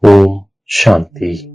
ஓம் சாந்தி.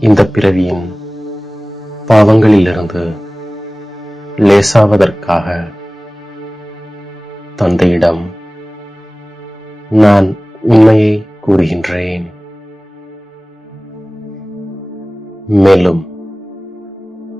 இந்த பிறவியின் பாவங்களிலிருந்து லேசாவதற்காக தந்தையிடம் நான் உண்மையை கூறுகின்றேன். மேலும்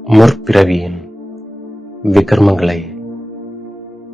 முற்பிறவியின் விக்ரமங்களை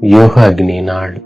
யோக அக்னியினால்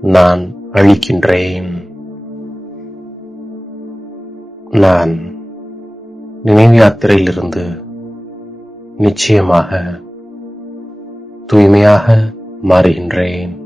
நான் அழிக்கின்றேன். நான் நினைவு யாத்திரையிலிருந்து நிச்சயமாக தூய்மையாக மாறுகின்றேன்.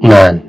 நான்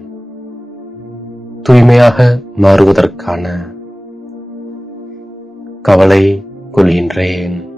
தூய்மையாக மாறுவதற்கான கவலை கொள்கின்றேன்.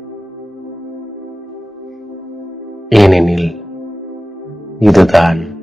ஏனெனில் இதுதான்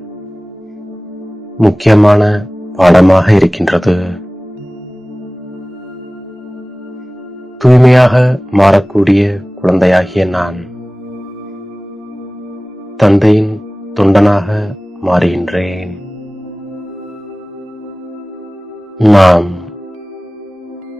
முக்கியமான பாடமாக இருக்கின்றது. தூய்மையாக மாறக்கூடிய குழந்தையாகிய நான் தந்தையின் தொண்டனாக மாறுகின்றேன். நாம்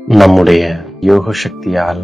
நம்முடைய யோக சக்தியால்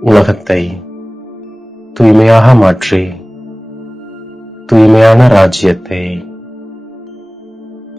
உலகத்தை தூய்மையாக மாற்றி தூய்மையான ராஜ்யத்தை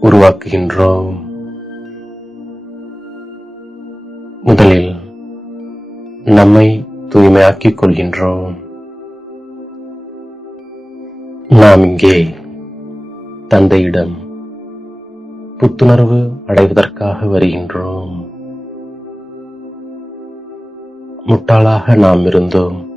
உருவாக்குகின்றோம். முதலில் நம்மை தூய்மையாக்கிக் கொள்கின்றோம். நாம் இங்கே தந்தையிடம் புத்துணர்வு அடைவதற்காக வருகின்றோம். முட்டாளாக நாம் இருந்தோம்.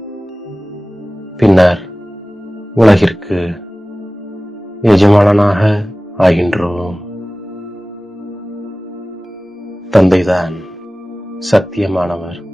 பின்னர் உலகிற்கு எஜமானனாக ஆகின்றோம். தந்தைதான் சத்தியமானவர்.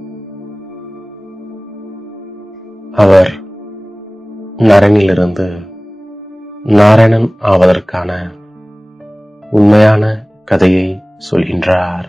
அவர் நரனிலிருந்து நாராயணன் ஆவதற்கான உண்மையான கதையை சொல்கின்றார்.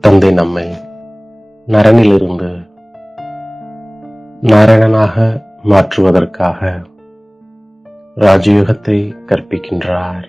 தந்தை நம்மை நரனிலிருந்து நாராயணனாக மாற்றுவதற்காக ராஜயோகத்தை கற்பிக்கின்றார்.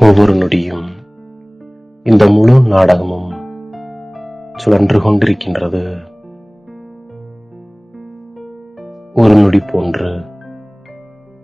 ஒவ்வொரு நொடியும் இந்த முழு நாடகமும் சுழன்று கொண்டிருக்கின்றது. ஒரு நொடி போன்று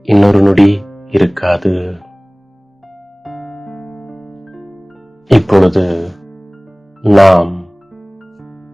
இன்னொரு நொடி இருக்காது. இப்பொழுது நாம்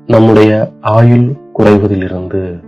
நம்முடைய ஆயுள் குறைவதிலிருந்து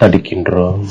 தடுக்கின்றோம்.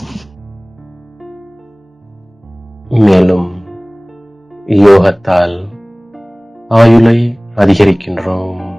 மேலும் யோகத்தால் ஆயுளை அதிகரிக்கின்றோம்.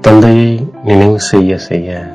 தந்தையை நினைவு செய்ய செய்ய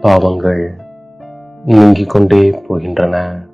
பாவங்கள் நீங்கிக் கொண்டே போகின்றன.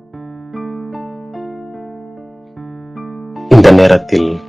இந்த நேரத்தில்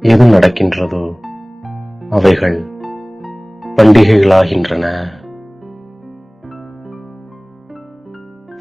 எது நடக்கின்றதோ அவைகள் பண்டிகைகளாகின்றன.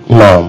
நாம்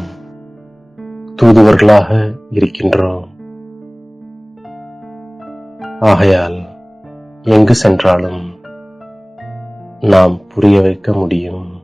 தூதுவர்களாக இருக்கின்றோம். ஆகையால் எங்கு சென்றாலும் நாம் புரிய வைக்க முடியும்.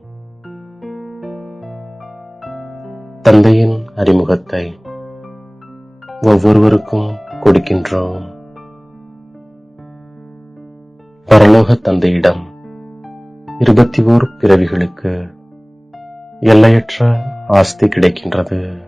தந்தையின் அறிமுகத்தை ஒவ்வொருவருக்கும் கொடுக்கின்றோம். பரலோக தந்தையிடம் இருபத்தி ஓர் பிறவிகளுக்கு எல்லையற்ற ஆஸ்தி கிடைக்கின்றது.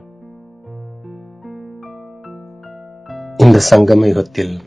இந்த சங்கம யுகத்தில்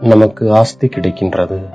நமக்கு ஆஸ்தி கிடைக்கின்றது.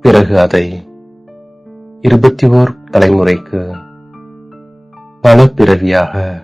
பிறகு அதை இருபத்தி ஓர் தலைமுறைக்கு பல பிறவியாக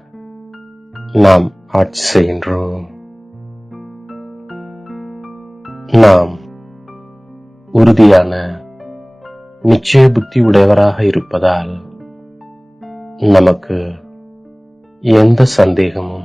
நாம் ஆட்சி செய்கின்றோம். நாம் உறுதியான நிச்சய புத்தி உடையவராக இருப்பதால் நமக்கு எந்த சந்தேகமும்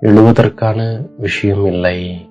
எழுவதற்கான விஷயம் இல்லை.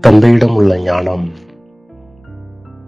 தந்தையிடம் உள்ள ஞானம்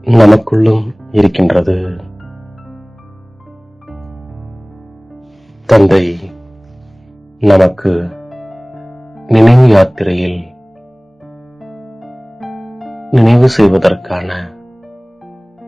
நமக்குள்ளும் இருக்கின்றது. தந்தை நமக்கு நினைவு யாத்திரையில் நினைவு செய்வதற்கான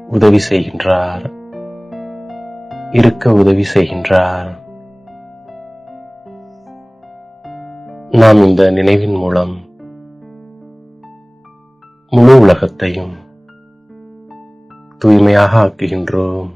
உதவி செய்கின்றார். இருக்க உதவி செய்கின்றார். நாம் இந்த நினைவின் மூலம் முழு உலகத்தையும் தூய்மையாக ஆக்குகின்றோம்.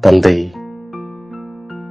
தந்தை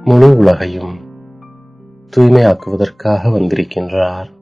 முழு உலகையும் தூய்மையாக்குவதற்காக வந்திருக்கின்றார்.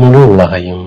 முழு உலகையும்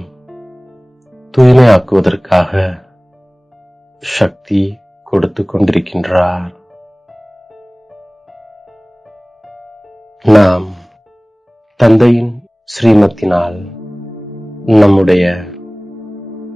தூய்மையாக்குவதற்காக சக்தி கொடுத்து கொண்டிருக்கின்றார். நாம் தந்தையின் ஸ்ரீமத்தினால் நம்முடைய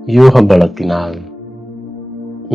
யூக பலத்தினால்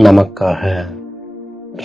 நமக்காக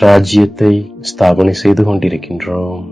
ராஜ்யத்தை ஸ்தாபனை செய்து கொண்டிருக்கின்றோம்.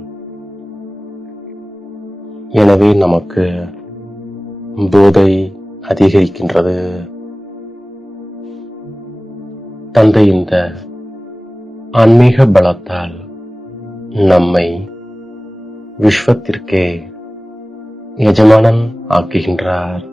எனவே நமக்கு போதை அதிகரிக்கின்றது. தந்தை இந்த ஆன்மீக பலத்தால் நம்மை விஸ்வத்திற்கே எஜமானன் ஆக்குகின்றார்.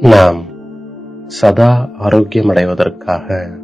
நாம் சதா ஆரோக்கியமடைவதற்காக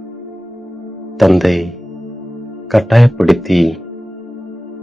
தந்தை கட்டாயப்படுத்தி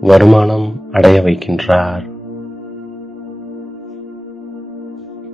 வருமானம் அடைய வைக்கின்றார்.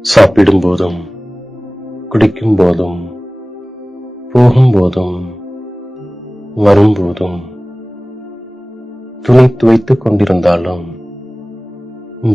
சாப்பிடும் போதும் குடிக்கும் போதும் போகும்போதும் வரும்போதும் துணி துவைத்துக் கொண்டிருந்தாலும்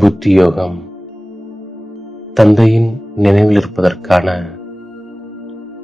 புத்தியோகம் தந்தையின் நினைவில் இருப்பதற்கான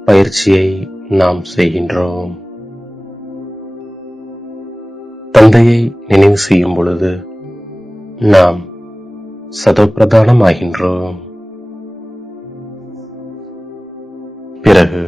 பயிற்சியை நாம் செய்கின்றோம். தந்தையை நினைவு செய்யும் பொழுது நாம் சதப்பிரதானம் பிறகு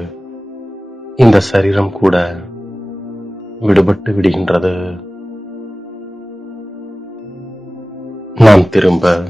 இந்த சரீரம் கூட விடுபட்டு விடுகின்றது. நாம் திரும்ப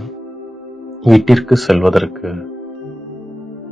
வீட்டிற்கு செல்வதற்கு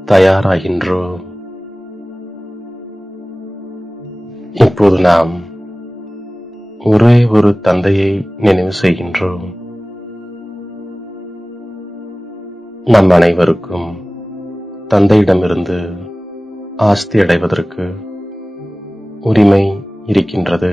தயாராகின்றோம். இப்போது நாம் ஒரே ஒரு தந்தையை நினைவு செய்கின்றோம். நம் அனைவருக்கும் தந்தையிடமிருந்து ஆஸ்தி அடைவதற்கு உரிமை இருக்கின்றது.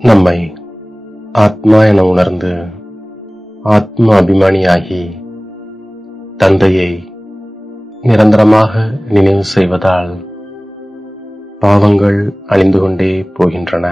நம்மை ஆத்மா என உணர்ந்து ஆத்ம அபிமானியாகி தந்தையை நிரந்தரமாக நினைவு செய்வதால் பாவங்கள் அழிந்து கொண்டே போகின்றன.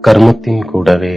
கர்மத்தின் கூடவே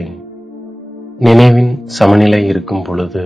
நினைவின் சமநிலை இருக்கும் பொழுது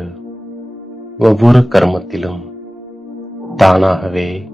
ஒவ்வொரு கர்மத்திலும் தானாகவே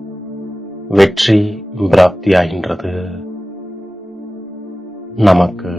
வெற்றி பிராப்தியாகின்றது. நமக்கு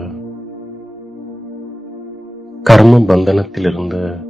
கர்ம பந்தனத்திலிருந்து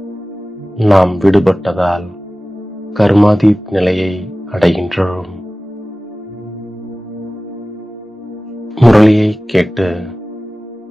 நாம் விடுபட்டதால் கர்மாதீத் நிலையை அடைகின்றோம். முரளியை கேட்டு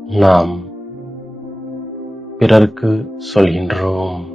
நாம் பிறருக்கு சொல்கின்றோம்.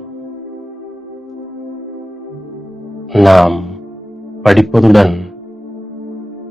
நாம் படிப்பதுடன்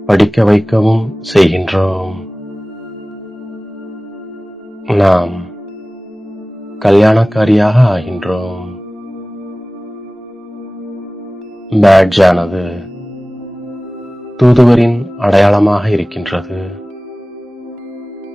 படிக்க வைக்கவும் செய்கின்றோம். நாம் கல்யாணக்காரியாக ஆகின்றோம். பேட்ஜ் ஆனது தூதுவரின் அடையாளமாக இருக்கின்றது.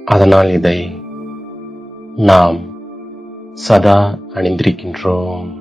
அதனால் இதை நாம் சதா அணிந்திருக்கின்றோம்.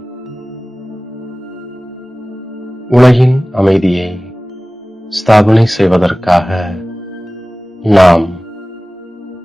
உலகின் அமைதியை ஸ்தாபனை செய்வதற்காக நாம்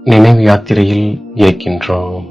நினைவு யாத்திரையில் இருக்கின்றோம்.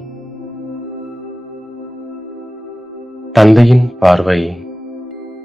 தந்தையின் பார்வை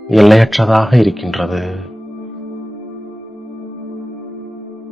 எல்லையற்றதாக இருக்கின்றது.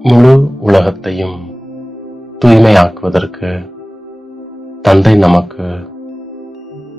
முழு உலகத்தையும் தூய்மையாக்குவதற்கு தந்தை நமக்கு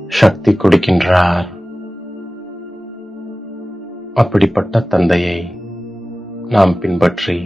சக்தி கொடுக்கின்றார். அப்படிப்பட்ட தந்தையை நாம் பின்பற்றி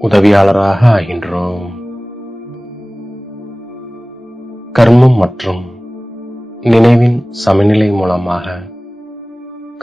உதவியாளராக ஆகின்றோம். கர்மம் மற்றும் நினைவின் சமநிலை மூலமாக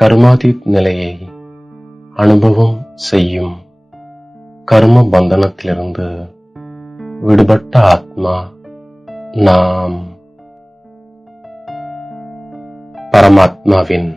கர்மாதீத் நிலையை அனுபவம் செய்யும் கர்ம பந்தனத்திலிருந்து விடுபட்ட ஆத்மா நாம். பரமாத்மாவின்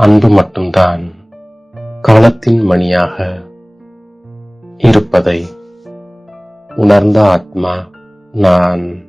அன்பு மட்டும்தான் காலத்தின் மணியாக இருப்பதை உணர்ந்த ஆத்மா நான்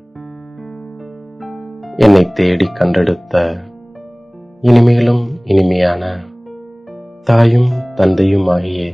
என்னை தேடி கண்டெடுத்த இனிமேலும் இனிமையான தாயும் தந்தையுமாகிய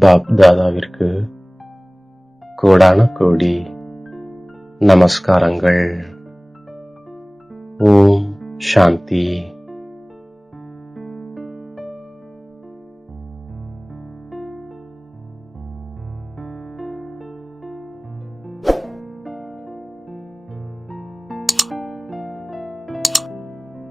பாப் தாதாவிற்கு கோடான கோடி நமஸ்காரங்கள். ஓம் சாந்தி.